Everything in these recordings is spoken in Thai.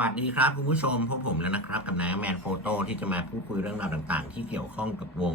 วัสดีครับคุณผู้ชมพบผมแล้วนะครับ กับนายแมนโฟโต้ที่จะมาพูดคุยเรื่องราวต่างๆ ที่เกี่ยวข้องกับวง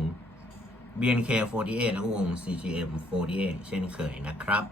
BNK48 และวง CGM48 เช่นเคยนะครับ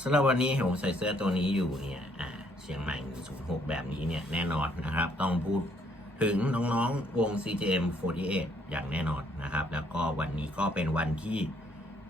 สำหรับวันนี้เห็นผมใส่เสื้อตัวนี้อยู่เนี่ยอ่าเชียงใหม่ 106 แบบนี้เนี่ยแน่นอนนะครับ ต้องพูดถึงน้องๆวง CGM48 อย่างแน่นอนนะครับ แล้วก็วันนี้ก็เป็นวันที่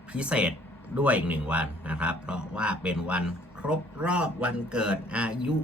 พิเศษด้วยอีกหนึ่งวันนะครับ เพราะว่าเป็นวันครบรอบวันเกิดอายุ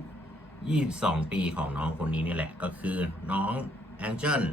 22 ปีของน้องคนนี้นี่แหละ ก็คือน้องแองเจิล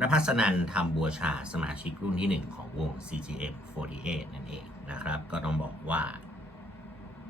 นภัสนันทำบัวชาสมาชิกรุ่นที่ 1 ของวง CGM48 นั่นเองนะครับ ก็ต้องบอกว่า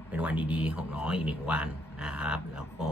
เป็นวันดีๆ ของน้องอีกหนึ่งวันนะครับ แล้วก็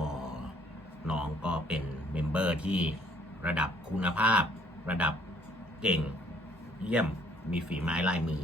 น้องก็เป็นเมมเบอร์ที่ระดับคุณภาพ ระดับเก่งเยี่ยมมีฝีไม้ลายมือ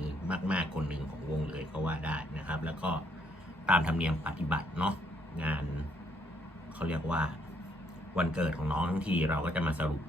มากๆ คนหนึ่งของวงเลยก็ว่าได้นะครับ แล้วก็ตามธรรมเนียมปฏิบัติเนาะงาน เขาเรียกว่า วันเกิดของน้องทั้งทีเราก็จะมาสรุป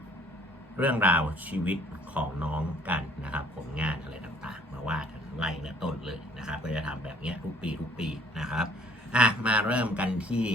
เรื่องราวชีวิตของน้องกันนะครับ ผลงานอะไรต่างๆ มาว่ากันไล่เนต้นเลยนะครับ ก็จะทำแบบนี้ทุกปีทุกปีนะครับอะมาเริ่มกันที่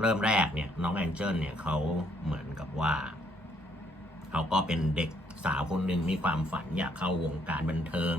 เริ่มแรกเนี่ยน้องแองเจิลเนี่ยเขาเหมือนกับว่าเขาก็เป็นเด็กสาวคนหนึ่งมีความฝันอยากเข้าวงการบันเทิง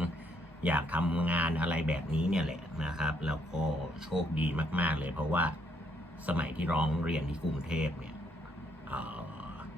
อยากทำงานอะไรแบบนี้เนี่ยแหละนะครับ แล้วก็โชคดีมาก ๆเลยเพราะว่า สมัยที่ร้องเรียนที่กรุงเทพเนี่ย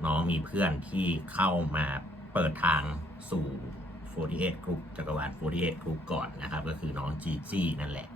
น้องมีเพื่อนที่เข้ามาเปิดทางสู่48 Group จักรวาล48 Group ก่อนนะครับ ก็คือน้องจีจี้นั่นแหละ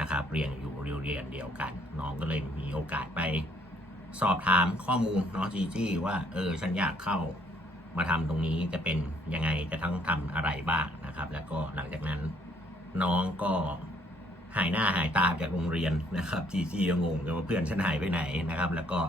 นะครับ เรียนอยู่เรียนเดียวกัน น้องก็เลยมีโอกาสไปสอบถามข้อมูลน้องจีจี้ว่าเออฉันอยากเข้ามาทำตรงนี้จะเป็นยังไงจะทั้งทำอะไรบ้างนะครับ แล้วก็หลังจากนั้นน้องก็ หายหน้าหายตาจากโรงเรียนนะครับจีจีก็งงกันว่าเพื่อนฉันหายไปไหนนะครับ แล้วก็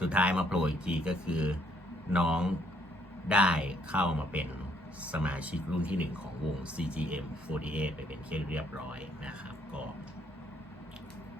สุดท้ายมาโผล่อีกทีก็คือน้องได้เข้ามาเป็นสมาชิกรุ่นที่หนึ่งของวง CGM48 ไปเป็นที่เรียบร้อยนะครับ ก็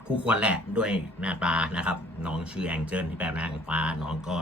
คู่ควรแหละด้วยหน้าตานะครับ น้องชื่อแองเจิลที่แปลว่านางฟ้า น้องก็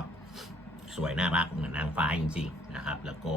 สวยน่ารักเหมือนนางฟ้าจริง ๆนะครับ แล้วก็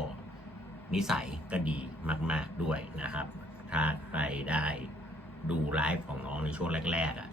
นิสัยก็ดีมาก ๆด้วยนะครับ ถ้าใครได้ ดูไลฟ์ของน้องในช่วงแรก ๆอะ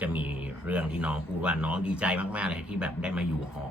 จะมีเรื่องที่น้องพูดว่าน้องดีใจมากๆเลยที่แบบได้มาอยู่หอ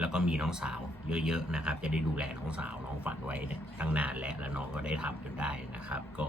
แล้วก็มีน้องสาวเยอะ ๆ นะครับ จะได้ดูแลน้องสาวน้องฝันไว้ตั้งนานแล้วแล้วน้องก็ได้ทำจนได้นะครับ ก็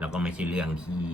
แล้วก็ไม่ใช่เรื่องที่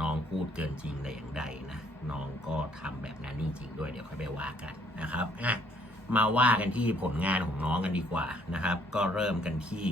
น้องพูดเกินจริงแต่อย่างใดนะน้องก็ทำแบบนั้นจริงๆด้วยเดี๋ยวค่อยไปว่ากันนะครับอะมาว่ากันที่ผลงานของน้องกันดีกว่านะครับ ก็เริ่มกันที่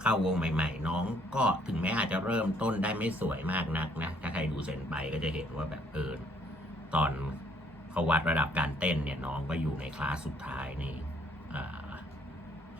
เข้าวงใหม่ ๆ น้องก็ถึงแม้อาจจะเริ่มต้นได้ไม่สวยมากนักนะ ถ้าใครดูเซนไปก็จะเห็นว่าแบบเออตอนเขาวัดระดับการเต้นเนี่ยน้องก็อยู่ในคลาสสุดท้ายใน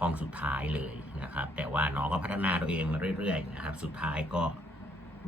ห้องสุดท้ายเลยนะครับ แต่ว่าน้องก็พัฒนาตัวเองมาเรื่อยๆนะครับ สุดท้ายก็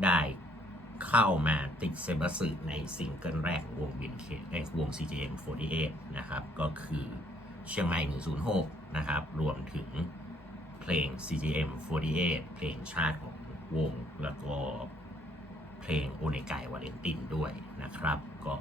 ได้เข้ามาติดเซบัสสึในซิงเกิลแรกของวงบินเคในวง CGM48 นะครับ ก็คือเชียงใหม่ 106 นะครับ รวมถึง เพลง CGM 48 เพลงชาติของวง แล้วก็เพลงโอเนกายวาเลนตินด้วยนะครับ ก็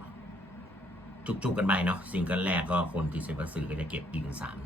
จุกๆกันไปเนาะซิงเกิลแรกก็คนที่เซบัสซือก็จะเก็บยิงสาม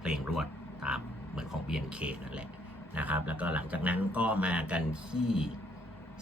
เพลงรวดตามเหมือนของ BNK นั่นแหละนะครับ แล้วก็หลังจากนั้นก็มากันที่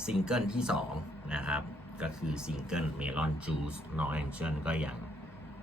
ซิงเกิลที่ 2 นะครับ ก็คือซิงเกิล Melon Juice น้องแองเจิลก็ยัง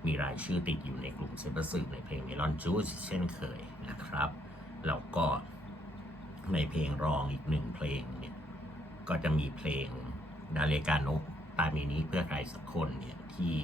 มีรายชื่อติดอยู่ในกลุ่มเซบัสซือในเพลง Melon Juice เช่นเคยนะครับ แล้วก็ในเพลงรองอีกหนึ่งเพลงเนี่ย ก็จะมีเพลงดาเลกาโนตามีนี้เพื่อใครสักคนเนี่ยที่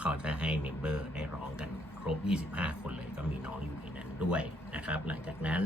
เขาจะให้เมมเบอร์ได้ร้องกันครบ 25 คนเลยก็มีน้องอยู่ในนั้นด้วยนะครับ หลังจากนั้น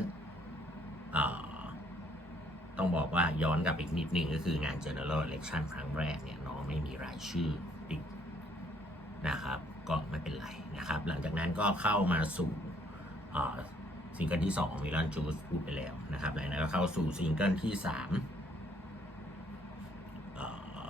ต้องบอกว่าย้อนกลับอีกนิดนึงก็คืองาน General Election ครั้งแรกเนี่ยน้องไม่มีรายชื่อติดนะครับ ก็ไม่เป็นไรนะครับ หลังจากนั้นก็เข้ามาสู่ ซิงเกิลที่2มิลันจูสพูดไปแล้วนะครับหลังจากนั้นก็เข้าสู่ซิงเกิลที่3เอ่อ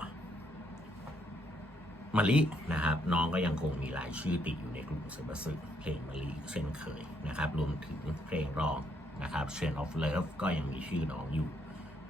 มะลินะครับ น้องก็ยังคงมีรายชื่อติดอยู่ในกลุ่มเซบสึเพลงมะลิเช่นเคยนะครับ รวมถึงเพลงรองนะครับ Chain of Love ก็ยังมีชื่อน้องอยู่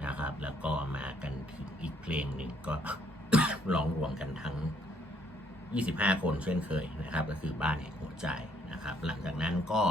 นะครับ แล้วก็มากันถึงอีกเพลงหนึ่งก็ร้องรวมกันทั้ง 25 คนเช่นเคยนะครับ ก็คือบ้านแห่งหัวใจนะครับ หลังจากนั้นก็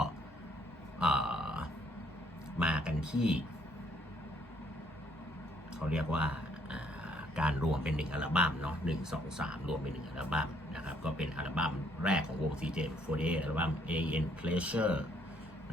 มากันที่ เขาเรียกว่าการรวมเป็นหนึ่งอัลบั้มเนาะหนึ่งสองสามรวมเป็นหนึ่งอัลบั้มนะครับ ก็เป็นอัลบั้มแรกของวง CJ48 อัลบั้ม AN Pleasure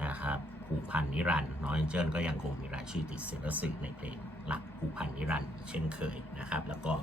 นะครับผูกพันนิรันด์น้อยเจิ้นก็ยังคงมีรายชื่อติดเซลสื่อในเพลงหลักผูกพันนิรันด์เช่นเคยนะครับ แล้วก็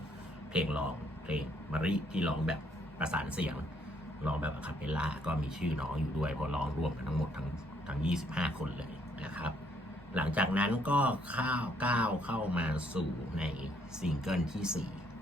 เพลงร้องเพลงมาริที่ร้องแบบประสานเสียงร้องแบบอะคาเปลล่าก็มีชื่อน้องอยู่ด้วยเพราะร้องร่วมกันทั้งหมดทั้ง ทั้ง 25 คนเลยนะครับ หลังจากนั้นก็เข้าวก้าวเข้ามาสู่ในซิงเกิลที่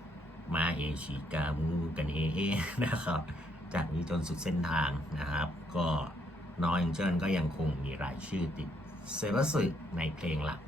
4 มาเอชิกามูกันเอเอนะครับ จากนี้จนสุดเส้นทางนะครับ ก็น้อยเจินก็ยังคงมีรายชื่อติดเซเวอร์สึในเพลงหลัก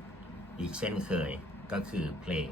อีกเช่นเคยก็คือเพลง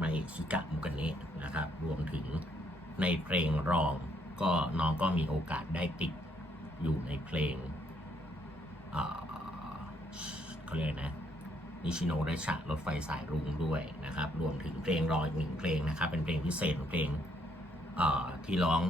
มาเอชิกะมุกันเนะนะครับ รวมถึงในเพลงรองก็น้องก็มีโอกาสได้ติด อยู่ในเพลงเขาเรียกนะนิชิโนไดชะรถไฟสายรุ้งด้วยนะครับ รวมถึงเพลงรออีกหนึ่งเพลงนะครับ เป็นเพลงพิเศษเพลงที่ร้อง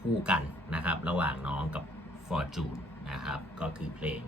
คู่กันนะครับ ระหว่างน้องกับ Fortune นะครับ ก็คือเพลง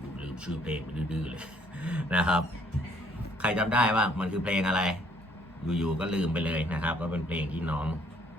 อยู่ๆลืมชื่อเพลงไปดื้อเลยนะครับ ใครจำได้บ้างมันคือเพลงอะไร อยู่ๆก็ลืมไปเลยนะครับ ก็เป็นเพลงที่น้อง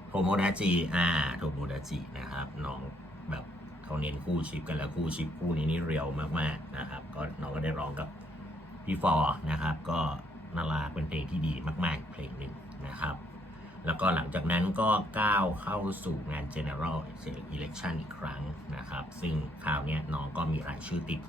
โทโมดาจิอ่าโทโมดาจินะครับ น้อง แบบเขาเน้นคู่ชิปกันแล้วคู่ชิปคู่นี้นี่เรียวมากๆนะครับ ก็น้องก็ได้ร้องกับพี่ฟอร์นะครับ ก็น่ารักเป็นเพลงที่ดีมากๆ เพลงหนึ่งนะครับ แล้วก็หลังจากนั้นก็ก้าวเข้าสู่งาน General Election อีกครั้งนะครับ ซึ่งคราวเนี้ยน้องก็มีรายชื่อติด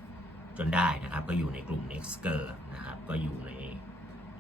จนได้นะครับ ก็อยู่ในกลุ่ม Next Girl นะครับ ก็อยู่ใน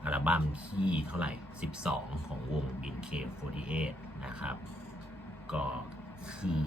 อัลบั้มที่เท่าไหร่ 12 ของวง BNK48 นะครับ ก็คือ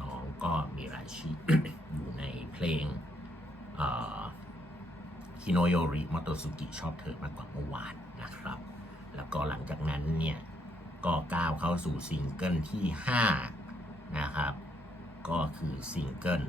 น้องก็มีรายชื่ออยู่ในเพลงคิโนโยริมอโตสุกิชอบเธอมากกว่าเมื่อวานนะครับ แล้วก็หลังจากนั้นเนี่ยก็ก้าวเข้าสู่ซิงเกิลที่ 5 นะครับ ก็คือซิงเกิล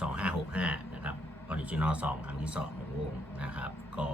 สองห้าหกห้านะครับออริจินอลสองครั้งที่สองของวงนะครับ ก็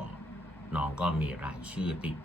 น้องก็มีรายชื่อติด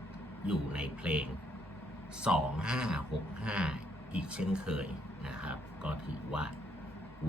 อยู่ในเพลง 2565 อีกเช่นเคยนะครับ ก็ถือว่า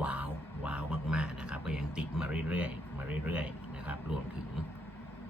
ว้าวว้าวมากๆนะครับก็ยังติดมาเรื่อยๆมาเรื่อยๆนะครับรวมถึง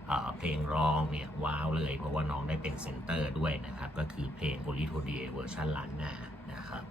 เเพลงร้องเนี่ยว้าวเลย เพราะว่าน้องได้เป็นเซนเตอร์ด้วยนะครับ ก็คือเพลง o l i t o d i e เวอร์ชันล้านนานะครับ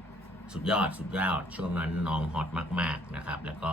สุดยอดสุดยอดช่วงนั้นน้องฮอตมาก ๆนะครับ แล้วก็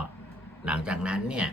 หลังจากนั้นเนี่ย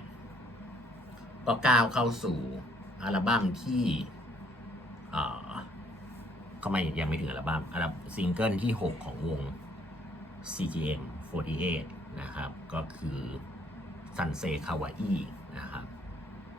ก็ก้าวเข้าสู่อัลบั้มที่เก็ไม่ยังไม่ถึงอัลบั้มอัลบั้มซิงเกิลที่ 6 ของวง CGM 48 นะครับ ก็คือ Sunset Kawaii นะครับ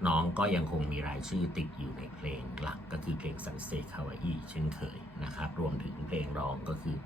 น้องก็ยังคงมีรายชื่อติดอยู่ในเพลงหลักก็คือเพลง Sunset Kawaii เช่นเคยนะครับ รวมถึงเพลงรองก็คือ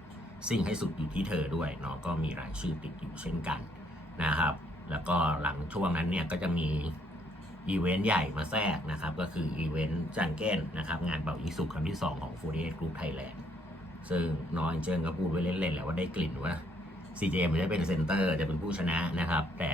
สิ่งให้สุดอยู่ที่เธอด้วยน้องก็มีรายชื่อติดอยู่เช่นกันนะครับ แล้วก็หลังช่วงนั้นเนี่ยก็จะมี อีเวนต์ใหญ่มาแทรกนะครับ ก็คืออีเวนต์จังเก้นนะครับ งานเป่ายิงสุกครั้งที่ 2 ของ 48 Group Thailand ซึ่งน้องเจิงก็พูดไว้เล่นๆแหละว่าได้กลิ่นว่า CJM จะเป็นเซนเตอร์จะเป็นผู้ชนะนะครับ แต่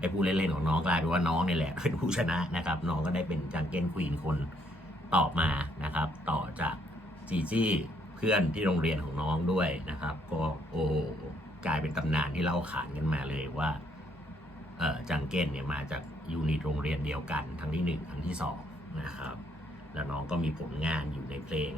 ไอ้ผู้เล่นๆของน้องกลายเป็นว่าน้องนี่แหละเป็นผู้ชนะนะครับ น้องก็ได้เป็นจังเก้นควีนคนต่อมานะครับ ต่อจากจีจี้เพื่อนที่โรงเรียนของน้องด้วยนะครับ ก็โอ้กลายเป็นตำนานที่เล่าขานกันมาเลยว่าเออจังเก้นเนี่ยมาจาก ยูนิตโรงเรียนเดียวกันทั้งที่หนึ่งทั้งที่สองนะครับ แล้วน้องก็มีผลงานอยู่ในเพลง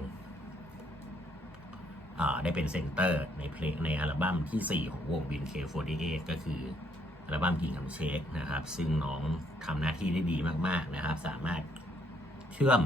ได้เป็นเซนเตอร์ในเพลงในอัลบั้มที่ 4 ของวง BNK48 ก็คืออัลบั้มกิ่งคำเชคนะครับ ซึ่งน้องทำหน้าที่ได้ดีมาก ๆนะครับ สามารถเชื่อม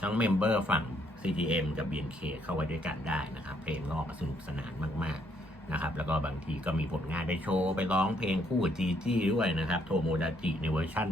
ทั้งเมมเบอร์ฝั่ง CGM กับ BNK เข้าไว้ด้วยกันได้นะครับ เพลงรอบสนุกสนานมาก ๆ นะครับแล้วก็บางทีก็มีผลงานไปโชว์ ไปร้องเพลงคู่จีจี้ด้วยนะครับ โทโมดาจิในเวอร์ชั่น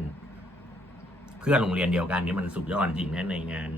เพื่อนโรงเรียนเดียวกันนี่มันสุดยอดจริงนะในงาน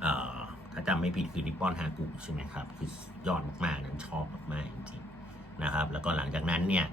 เอ่อถ้าจำไม่ผิดคือนิปปอนฮากุใช่ไหมครับ คือยอดมากๆนั้นชอบมากๆจริงๆนะครับ แล้วก็หลังจากนั้นเนี่ย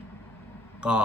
ก็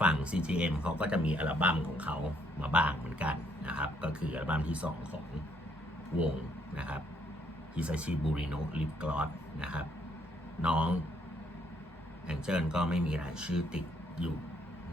ฝั่ง CGM เขาก็จะมีอัลบั้มของเขามาบ้างเหมือนกันนะครับ ก็คืออัลบั้มที่ 2 ของวงนะครับฮิซาชิบูริโนลิปกลอสนะครับ น้องแองเจิลก็ไม่มีรายชื่อติดอยู่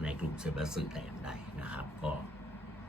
ในกลุ่มเซเบอร์สื่อแต่อย่างใดนะครับ ก็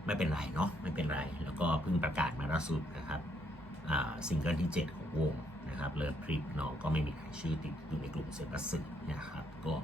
ไม่เป็นไรเนาะไม่เป็นไร แล้วก็เพิ่งประกาศมาล่าสุดนะครับซิงเกิลที่ 7 ของวงนะครับเลิฟคลิปน้องก็ไม่มีรายชื่อติดอยู่ในกลุ่มเซเบอร์สื่อนะครับ ก็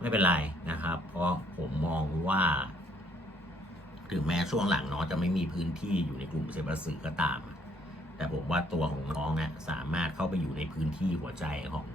ไม่เป็นไรนะครับ เพราะผมมองว่าถึงแม้ช่วงหลังน้องจะไม่มีพื้นที่อยู่ในกลุ่มเซบาสึก็ตาม แต่ผมว่าตัวของน้องเนี่ยสามารถเข้าไปอยู่ในพื้นที่หัวใจของ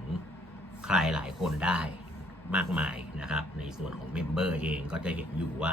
ใครหลายคนได้มากมายนะครับ ในส่วนของเมมเบอร์เองก็จะเห็นอยู่ว่า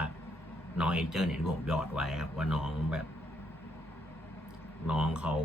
น้องเอเจอร์เนี่ยที่ผมยอดไว้ครับว่าน้องแบบ น้องเขา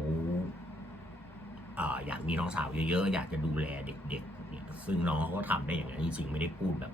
อ่าอยากมีน้องสาวเยอะๆ อยากจะดูแลเด็กๆเนี่ยซึ่งน้องเขาก็ทำได้อย่างนั้นจริงๆไม่ได้พูดแบบ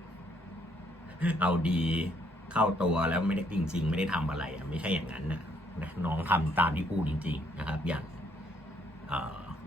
เอาดีเข้าตัวแล้วไม่ได้จริง ๆ ไม่ได้ทำอะไรอะไม่ใช่อย่างนั้นนะ นะน้องทำตามที่พูดจริง ๆ นะครับ อย่าง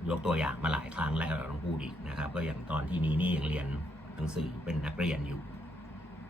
ยกตัวอย่างมาหลายครั้งแล้วเราต้องพูดอีกนะครับ ก็อย่างตอนที่นี้นี่ยังเรียนหนังสือเป็นนักเรียนอยู่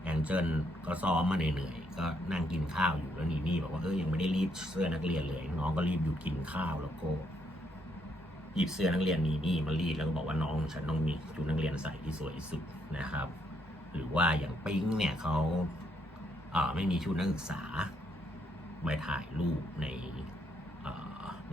แองเจิลก็ซ้อมมาเหนื่อยๆก็นั่งกินข้าวอยู่แล้วนี่นี่บอกว่าเออยังไม่ได้รีดเสื้อนักเรียนเลย น้องก็รีบหยุดกินข้าวแล้วก็หยิบเสื้อนักเรียนนี่นี่มารีดแล้วก็บอกว่าน้องฉันต้องมีชุดนักเรียนใส่ที่สวยที่สุดนะครับ หรือว่าอย่างปิ๊งเนี่ยเขาเออไม่มีชุดนักศึกษา ไปถ่ายรูปใน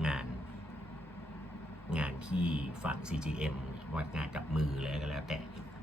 งาน งานที่ฝั่ง CGM วัดงานจับมือเลยก็แล้วแต่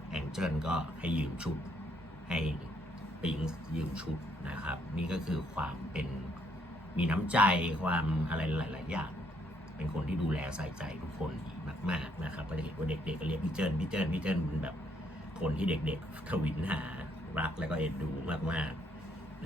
แองเจิลก็ให้ยืมชุด ให้ปิงยืมชุดนะครับ นี่ก็คือความเป็นมีน้ำใจความอะไรหลาย ๆ อย่าง เป็นคนที่ดูแลใส่ใจทุกคนดีมาก ๆ นะครับก็จะเห็นว่าเด็ก ๆ ก็เรียกพี่เจินพี่เจินพี่เจินเป็นแบบคนที่เด็ก ๆ ทวินหารักแล้วก็เอ็นดูมาก ๆ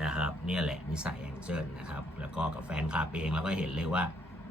นะครับเนี่ยแหละนิสัยแองเจิลนะครับแล้วก็กับแฟนคลับเองเราก็เห็นเลยว่า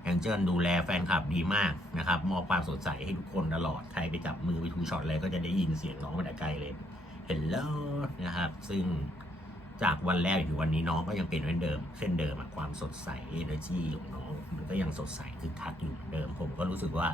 แองเจิลดูแลแฟนคลับดีมากนะครับมอบความสดใสให้ทุกคนตลอดใครไปจับมือไปทูช็อตอะไรก็จะได้ยินเสียงน้องมาแต่ไกลเลยเห็นแล้วนะครับ ซึ่งจากวันแรกอยู่วันนี้น้องก็ยังเป็นเหมือนเดิมเช่นเดิมความสดใส energy ของน้องมันก็ยังสดใสคือคักอยู่เหมือนเดิม ผมก็รู้สึกว่า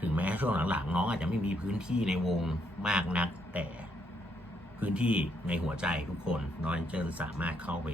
ถึงแม้ช่วงหลังๆ น้องอาจจะไม่มีพื้นที่ในวงมากนัก แต่ พื้นที่ในหัวใจทุกคนน้องเจนสามารถเข้าไป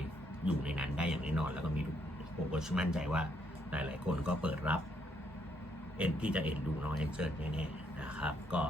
อยู่ในนั้นได้อย่างแน่นอน แล้วก็มีทุกผมก็มั่นใจว่าหลาย ๆ คนก็เปิดรับ เอ็นที่จะเอ็นดูน้องแองเจิลแน่ๆนะครับ ก็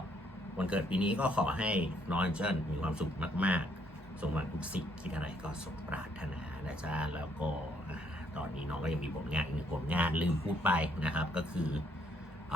วันเกิดปีนี้ก็ขอให้น้องแองเจิลมีความสุขมาก ๆ สมหวังทุกสิ่งคิดอะไรก็สมปรารถนานะจ๊ะแล้วก็ตอนนี้น้องก็ยังมีผลงานอีกหนึ่งผลงานลืมพูดไปนะครับ ก็คืออ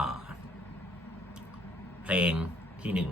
เพลงที่หนึ่ง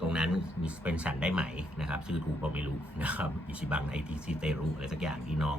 ตรงนั้นมีเป็นฉันได้ไหมนะครับ ชื่อถูกก็ไม่รู้นะครับอิชิบังไอทีซีเตรุอะไรสักอย่างที่น้อง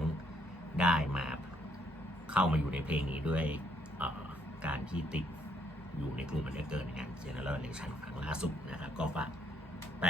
ได้มาเข้ามาอยู่ในเพลงนี้ด้วยการที่ติดอยู่ในกลุ่มมันเดอร์เกินในงานเจเนอเรลเลชันครั้งล่าสุดนะครับ ก็ฝากไป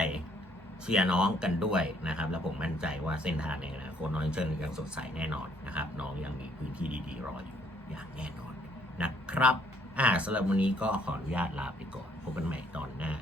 เชียร์น้องกันด้วยนะครับ แล้วผมมั่นใจว่าเส้นทางในอนาคตน้องเชิญยังสดใสแน่นอนนะครับ น้องยังมีพื้นที่ดีๆ รออยู่อย่างแน่นอนนะครับอ่าสำหรับวันนี้ก็ขออนุญาตลาไปก่อนพบกันใหม่ตอนหน้า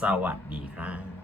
สวัสดีครับ